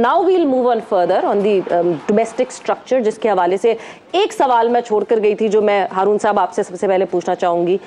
Now we'll move on further on the domestic structure जिसके हवाले से एक सवाल मैं छोड़कर गई थी जो मैं हारून साहब आपसे सबसे पहले पूछना चाहूँगी।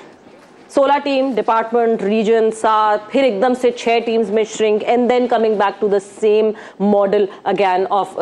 सोलह टीम डिपार्टमेंट रीजन सात, फिर एकदम से छह टीम्स में shrink and then coming back to the same model again of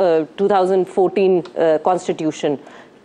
2014 constitution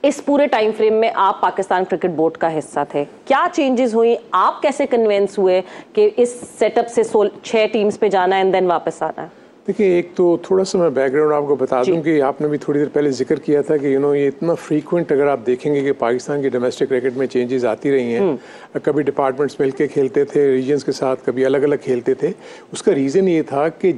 इस पूरे टाइम फ्रेम में आप पाकिस्तान क्रिकेट बोर्ड का हिस्सा थे। क्या चेंजेस हुई? आप कैसे कन्वेंस हुए कि इस सेटअप से छह टीम्स पे जाना एंड देन वापस आना है? देखिए एक तो थोड़ा सा मैं बैकग्राउंड आपको बता दूँ कि आपने भी थोड़ी देर पहले ज़िक्र किया था कि यू नो ये इतना फ्रीक्वेंट अगर आप देखेंगे कि पाकिस्तान की डोमेस्टिक क्रिकेट में चेंजेस आती रही हैं हम्म। कभी डिपार्टमेंट्स मिलके खेलते थे रीजन्स के साथ कभी अलग अलग खेलते थे उसका रीज़न ये था कि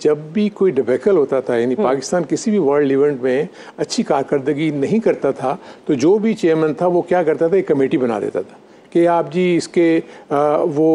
जब भी कोई डिबेकल होता था यानी हम्म। पाकिस्तान किसी भी वर्ल्ड इवेंट में अच्छी कारकर्दगी नहीं करता था तो जो भी चेयरमैन था वो क्या करता था एक कमेटी बना देता था कि आप जी इसके वो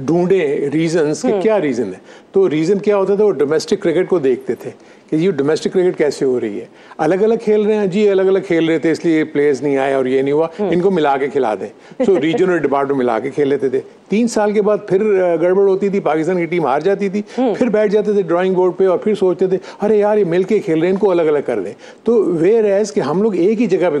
ढूंढें रीजंस कि हम्म। क्या रीज़न है। तो रीज़न क्या होता था? वो डोमेस्टिक क्रिकेट को देखते थे। कि ये डोमेस्टिक क्रिकेट कैसे हो रही है? अलग अलग खेल रहे हैं जी अलग अलग खेल रहे थे इसलिए प्लेयर्स नहीं आए और ये नहीं हुआ। हम्म। इनको मिला के खिला दें। सो रीजनल डिपार्टमेंट मिला के खेल लेते थे। तीन साल के बाद फिर गड़बड़ होती थी पाकिस्तान की टीम हार जाती थी। हम्म। फिर बैठ जाते थे ड्राइंग बोर्ड पे और फिर सोचते थे अरे यार ये मिल के खेल रहे हैं इनको अलग अलग कर दें। तो वेयर एज कि हम लोग एक ही जगह पे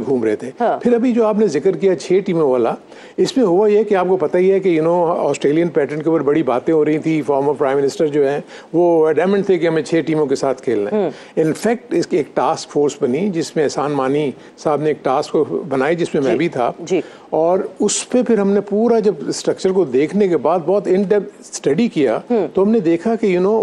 घूम रहे थे। हाँ। फिर अभी जो आपने ज़िक्र किया छह टीमों वाला इसमें हुआ यह कि आपको पता ही है कि यू नो ऑस्ट्रेलियन पैटर्न के ऊपर बड़ी बातें हो रही थी। फॉर्मर प्राइम मिनिस्टर जो है वो एडामेंट थे कि हमें छह टीमों के साथ खेलना है। इनफैक्ट इनफैक्ट इसकी एक टास्क फोर्स बनी जिसमें एहसान मानी साहब ने एक टास्क बनाई जिसमें मैं भी था। जी। और उस पर फिर हमने पूरा जब स्ट्रक्चर को देखने के बाद बहुत इन डेप्थ स्टडी किया हम्म। तो हमने देखा कि यू नो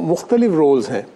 मुख्तलिफ़ रोल्स हैं।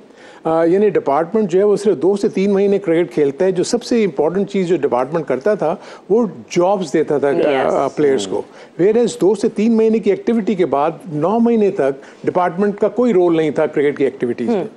यानी डिपार्टमेंट जो है वो सिर्फ़ दो से तीन महीने क्रिकेट खेलता है। जो सबसे इंपॉर्टेंट चीज़ जो डिपार्टमेंट करता था वो जॉब्स देता था yes. प्लेयर्स को। वेर एज दो से तीन महीने की एक्टिविटी के बाद नौ महीने तक डिपार्टमेंट का कोई रोल नहीं था क्रिकेट की एक्टिविटीज़ में।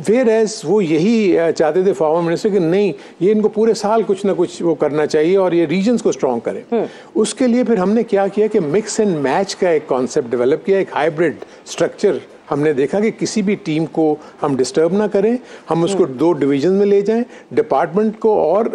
वेर एज वो यही चाहते थे फॉर्मर मिनिस्टर कि नहीं ये इनको पूरे साल कुछ ना कुछ वो करना चाहिए और ये रीजन्स को स्ट्रॉन्ग करें हम्म। उसके लिए फिर हमने क्या किया कि मिक्स एंड मैच का एक कॉन्सेप्ट डेवलप किया एक हाइब्रिड स्ट्रक्चर हमने देखा कि किसी भी टीम को हम डिस्टर्ब ना करें हम उसको हम्म। दो डिवीज़न में ले जाएँ डिपार्टमेंट को और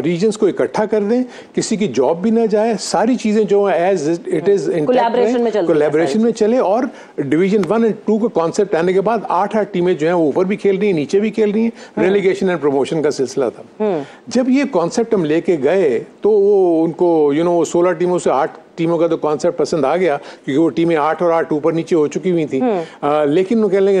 रीजन्स को इकट्ठा कर दें किसी की जॉब भी ना जाए सारी चीज़ें जो एज इट इज़ कोलेबोरेशन में चले और डिवीज़न वन एंड टू का कॉन्सेप्ट आने के बाद आठ आठ टीमें जो हैं वो ऊपर भी खेल रही हैं नीचे भी खेल रही हैं। रेलीगेशन एंड प्रमोशन का सिलसिला था। हम्म। जब ये कॉन्सेप्ट हम लेके गए तो वो उनको यू नो सोलह टीमों से आठ टीमों का तो कॉन्सेप्ट पसंद आ गया क्योंकि वो टीमें आठ और आठ ऊपर नीचे हो चुकी हुई थी। आ, हम्म। लेकिन वो कह लेंगे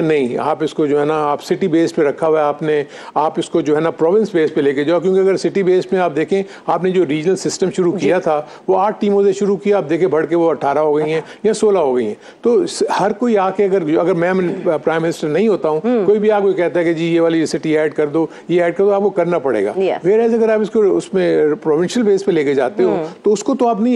नहीं आप इसको जो है ना आप सिटी बेस पे रखा हुआ है आपने आप इसको जो है ना प्रोविंस बेस पे लेके जाओ। क्योंकि अगर सिटी बेस में आप देखें आपने जो रीजनल सिस्टम शुरू किया था वो आठ टीमों से शुरू किया आप देखें बढ़ के वो अट्ठारह हो गई हैं या सोलह हो गई हैं। तो हर कोई आके अगर अगर मैं प्राइम मिनिस्टर नहीं होता हूँ हम्म। कोई भी आपको कहता है कि जी ये वाली सिटी ऐड कर दो ये ऐड कर दो आपको करना पड़ेगा। वेर एज अगर आप इसको उसमें प्रोविंशियल बेस पे लेके जाते हो हम्म। तो उसको तो आप नहीं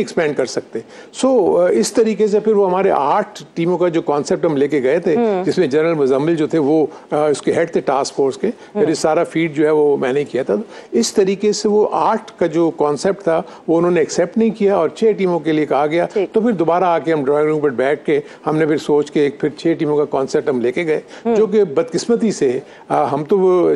एक्सपेंड कर सकते। सो so, इस तरीके से फिर वो हमारे आठ टीमों का जो कॉन्सेप्ट हम लेके गए थे हम्म। जिसमें जनरल मुजम्मिल जो थे वो उसके हेड थे टास्क फोर्स के फिर हम्म। सारा फ़ीड जो है वो मैंने किया था इस तरीके से वो आठ का जो कॉन्सेप्ट था वो उन्होंने एक्सेप्ट नहीं किया और छह टीमों के लिए कहा गया तो फिर दोबारा आके हम ड्राइंग रूम पर बैठ के हमने फिर सोच के एक फिर छह टीमों का कॉन्सेप्ट हम लेके गए हम्म। जो कि बदकिस्मती से हम तो वो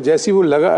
जैसी वो लगा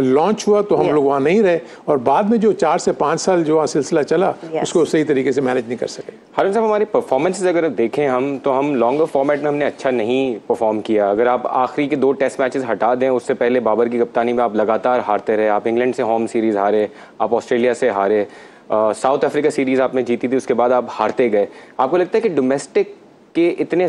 लॉन्च हुआ तो हम लोग वहाँ नहीं रहे और बाद में जो चार से पाँच साल जो सिलसिला चला उसको सही तरीके से मैनेज नहीं कर सके। हरन साहब, हमारी परफॉर्मेंसेज अगर देखें हम तो हम लॉन्गर फॉर्मेट में हमने अच्छा नहीं परफॉर्म किया। अगर आप आखिरी के दो टेस्ट मैचेस हटा दें, उससे पहले बाबर की कप्तानी में आप लगातार हारते रहे, आप इंग्लैंड से होम सीरीज़ हारे, आप ऑस्ट्रेलिया से हारे साउथ अफ्रीका सीरीज़ आपने जीती थी, उसके बाद आप हारते गए। आपको लगता है कि डोमेस्टिक के इतने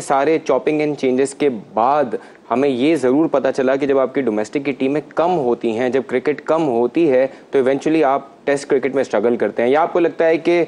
सारे चॉपिंग एंड चेंजेस के बाद हमें ये ज़रूर पता चला कि जब आपकी डोमेस्टिक की टीमें कम होती हैं, जब क्रिकेट कम होती है तो इवेंचुअली आप टेस्ट क्रिकेट में स्ट्रगल करते हैं। या आपको लगता है कि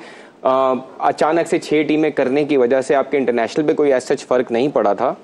अचानक से छह टीमें करने की वजह से आपके इंटरनेशनल पे कोई ऐसा फ़र्क नहीं पड़ा था।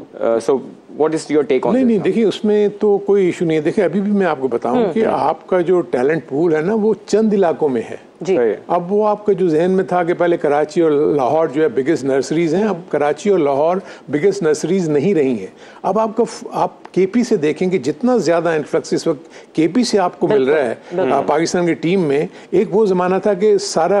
So what is your take on नहीं नहीं देखिए उसमें तो कोई इशू नहीं है। देखिए अभी भी मैं आपको बताऊँ हम्म, कि हम्म। आपका जो टैलेंट पूल है ना वो चंद इलाकों में है। जी। अब वो आपका जो जहन में था कि पहले कराची और लाहौर जो है बिगेस्ट नर्सरीज हैं अब कराची और लाहौर बिगेस्ट नर्सरीज नहीं रही हैं। अब आपका आप केपी से देखेंगे जितना ज़्यादा इन्फ्लक्स इस वक्त केपी से आपको मिल रहा है। पाकिस्तान की टीम में एक वो जमाना था कि सारा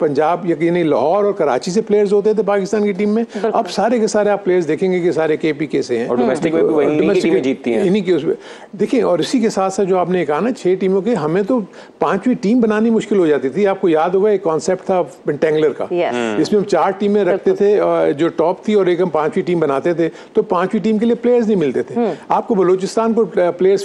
पंजाब यकीनी लाहौर और कराची से प्लेयर्स होते थे पाकिस्तान की टीम में। अब सारे के सारे आप प्लेयर्स देखेंगे कि सारे केपी के से हैं। और डोमेस्टिक में भी वही उन्हीं की टीमें जीतती हैं। इन्हीं की उसमें देखिए और इसी के साथ साथ जो आपने कहा ना छह टीमों के हमें तो पांचवी टीम बनानी मुश्किल हो जाती थी। आपको याद होगा एक कॉन्सेप्ट था पेंटेंगलर का? Yes. इसमें हम चार टीमें रखते थे और जो टॉप थी और एक हम पांचवी टीम बनाते थे तो पांचवी टीम के लिए प्लेयर्स नहीं मिलते थे। आपको बलूचिस्तान को प्लेयर्स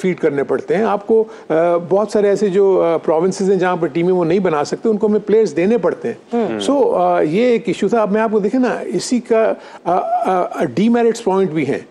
फ़ीड करने पड़ते हैं। आपको बहुत सारे ऐसे जो प्रोविंसेस हैं जहाँ पर टीमें वो नहीं बना सकते उनको हमें प्लेयर्स देने पड़ते हैं। सो ये एक इशू था। अब मैं आपको देखे ना इसी का डीमेरिट्स पॉइंट भी हैं।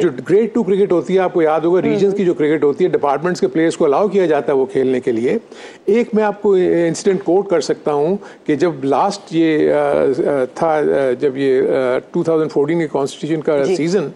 जो ग्रेड टू क्रिकेट होती है आपको याद होगा रीजन की जो क्रिकेट होती है डिपार्टमेंट्स के प्लेयर्स को अलाउ किया जाता है वो खेलने के लिए। एक मैं आपको इंसिडेंट कोट कर सकता हूँ कि जब लास्ट ये था जब ये अ, 2014 के कॉन्स्टिट्यूशन का सीज़न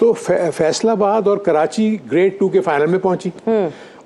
तो फैसलाबाद और कराची ग्रेड टू के फाइनल में पहुँची।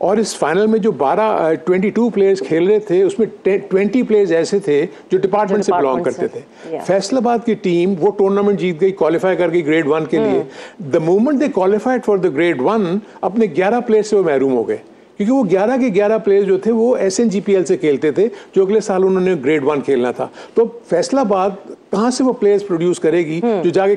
और इस फाइनल में जो 12 ट्वेंटी टू प्लेयर्स खेल रहे थे उसमें ट्वेंटी प्लेयर्स ऐसे थे जो डिपार्टमेंट से बिलोंग करते थे। yeah. फैसलाबाद की टीम वो टूर्नामेंट जीत गई क्वालिफाई कर गई ग्रेड वन के लिए। The moment they qualified for the grade one अपने 11 प्लेयर से वो महरूम हो गए। क्योंकि वो 11 के 11 प्लेयर जो थे वो एसएनजीपीएल से खेलते थे जो अगले साल उन्होंने ग्रेड वन खेलना था। तो फैसलाबाद कहाँ से वो प्लेयर्स प्रोड्यूस करेगी जो जाके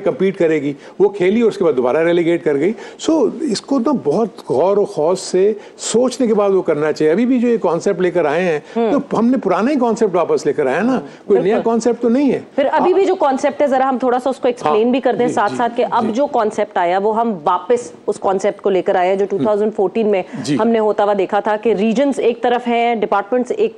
कम्पीट करेगी वो खेली और उसके बाद दोबारा रेलीगेट कर गई। सो so, इसको ना बहुत गौर और खौस से सोचने के बाद वो करना चाहिए। अभी भी जो ये कॉन्सेप्ट लेकर आए हैं तो हमने पुराना ही कॉन्सेप्ट वापस लेकर हैं ना। कोई नया कॉन्सेप्ट तो नहीं है। फिर अभी भी जो कॉन्सेप्ट है जरा हम थोड़ा सा उसको एक्सप्लेन हाँ, भी कर दें साथ साथ के। अब जो। कॉन्सेप्ट आया वो हम वापस उस कॉन्सेप्ट को लेकर आए हैं जो 2014 में हमने होता हुआ देखा था कि रीजन्स एक तरफ़ हैं डिपार्टमेंट्स एक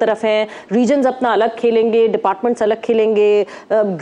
तरफ़ हैं। रीजन अपना अलग खेलेंगे डिपार्टमेंट्स अलग खेलेंगे।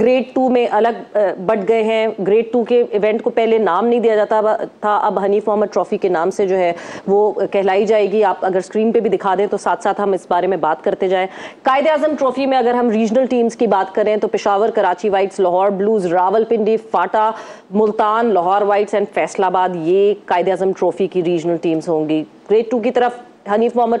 ग्रेड टू में अलग बट गए हैं। ग्रेड टू के इवेंट को पहले नाम नहीं दिया जाता था। अब हनीफ मोहम्मद ट्रॉफी के नाम से जो है वो कहलाई जाएगी। आप अगर स्क्रीन पे भी दिखा दें तो साथ साथ हम इस बारे में बात करते जाएँ। कायदे आज़म ट्रॉफी में अगर हम रीजनल टीम्स की बात करें तो Peshawar, Karachi whites Lahore blues Rawalpindi, FATA, Multan, Lahore whites and Faisalabad, ये कायद आज़म ट्रॉफी की रीजनल टीम्स होंगी। ग्रेड टू की तरफ़ हनीफ मोहम्मद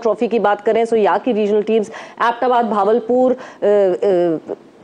ट्रॉफी की बात करें तो यहाँ की regional teams Abbottabad Bahawalpur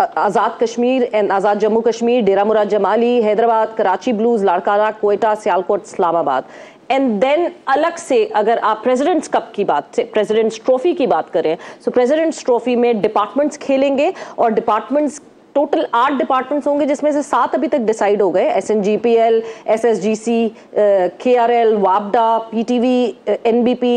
Azad Kashmir and Azad Jammu Kashmir, Dera Murad Jamali, Hyderabad, Karachi blues, Larkana, Quetta, Sialkot, Islamabad. And then अलग से अगर आप प्रेसिडेंट्स कप की बात प्रेसिडेंट्स ट्रॉफी की बात करें सो प्रेसिडेंट्स ट्रॉफी में डिपार्टमेंट्स खेलेंगे और डिपार्टमेंट्स टोटल आठ डिपार्टमेंट्स होंगे, जिसमें से सात अभी तक डिसाइड हो गए। S N G P L S S G C K R L वापडा P T V N B P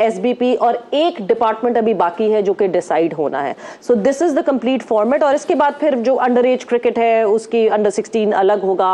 S B P और एक डिपार्टमेंट अभी बाकी है जो कि डिसाइड होना है। So this is the complete format और इसके बाद फिर जो अंडर एज क्रिकेट है, उसकी अंडर सिक्सटीन अलग होगा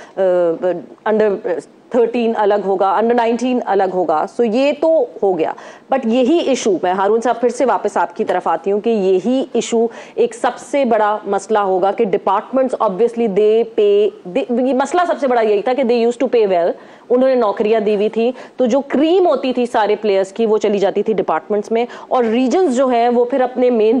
अंडर थर्टीन अलग होगा अंडर नाइनटीन अलग होगा। सो ये तो हो गया। बट यही इशू मैं हारून साहब फिर से वापस आपकी तरफ़ आती हूँ कि यही इशू एक सबसे बड़ा मसला होगा कि डिपार्टमेंट्स ऑब्वियसली दे पे मसला सबसे बड़ा यही था कि they use to pay well उन्होंने नौकरियाँ दी हुई थी। तो जो क्रीम होती थी सारे प्लेयर्स की, वो चली जाती थी डिपार्टमेंट्स में। और रीजन्स जो हैं, वो फिर अपने मेन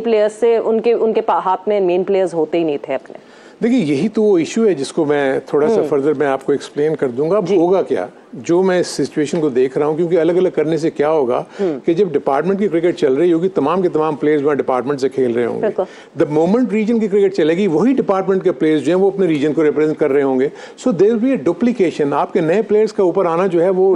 प्लेयर्स से, उनके उनके हाथ में मेन प्लेयर्स होते ही नहीं थे अपने। देखिए यही तो वो इशू है जिसको मैं थोड़ा सा फर्दर मैं आपको एक्सप्लेन कर दूँगा। अब होगा क्या? जो मैं इस सिचुएशन को देख रहा हूँ क्योंकि अलग अलग करने से क्या होगा कि जब डिपार्टमेंट की क्रिकेट चल रही होगी तमाम के तमाम प्लेयर्स वहाँ डिपार्टमेंट से खेल रहे होंगे। द मोमेंट रीजन की क्रिकेट चलेगी वही डिपार्टमेंट के प्लेयर्स जो हैं वो अपने रीजन को रिप्रेजेंट कर रहे होंगे। सो देर बी ए डुप्लीकेशन आपके नए प्लेयर्स का ऊपर आना जो है वो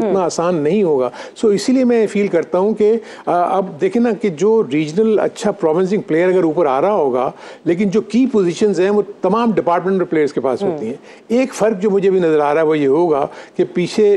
इतना आसान नहीं होगा। सो इसीलिए मैं फील करता हूँ कि अब देखें ना कि जो रीजनल अच्छा प्रोविंसिंग प्लेयर अगर ऊपर आ रहा होगा लेकिन जो की पोजिशन हैं वो तमाम डिपार्टमेंट प्लेयर्स के पास होती हैं। एक फ़र्क जो मुझे भी नज़र आ रहा है वो ये होगा कि पीछे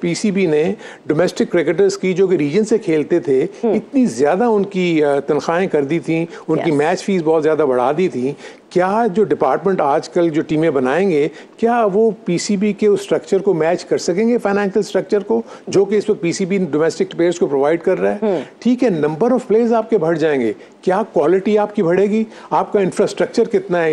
पीसीबी ने डोमेस्टिक क्रिकेटर्स की जो कि रीजन से खेलते थे इतनी ज़्यादा उनकी तनख्वाहें कर दी थी उनकी मैच फ़ीस बहुत ज़्यादा बढ़ा दी थी। क्या जो डिपार्टमेंट आजकल जो टीमें बनाएँगे क्या वो पीसीबी के उस स्ट्रक्चर को मैच कर सकेंगे फाइनेंशियल स्ट्रक्चर को जो कि इस वक्त पीसीबी डोमेस्टिक प्लेयर्स को प्रोवाइड कर रहा है? ठीक है नंबर ऑफ़ प्लेयर्स आपके बढ़ जाएँगे। क्या क्वालिटी आपकी बढ़ेगी? आपका इंफ्रास्ट्रक्चर कितना है?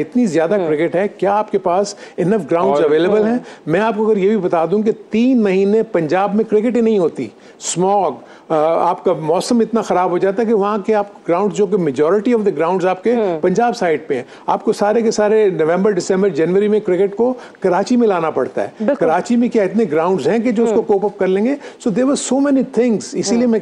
इतनी ज़्यादा क्रिकेट है क्या आपके पास इनफ ग्राउंड अवेलेबल हैं? मैं आपको अगर ये भी बता दूँ कि तीन महीने पंजाब में क्रिकेट ही नहीं होती। स्मॉग आपका मौसम इतना खराब हो जाता है कि वहाँ के आप ग्राउंड जो कि मेजोरिटी ऑफ़ द ग्राउंड्स आपके पंजाब साइड पे हैं। आपको सारे के सारे नवंबर दिसंबर जनवरी में क्रिकेट को कराची में लाना पड़ता है। कराची में क्या इतने ग्राउंड्स हैं कि जो उसको कोप अप कर लेंगे? सो देवर सो मेनी थिंग्स इसीलिए मैं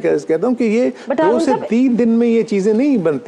कहता हूँ कि ये दो से तीन दिन में ये चीज़ें नहीं बनती।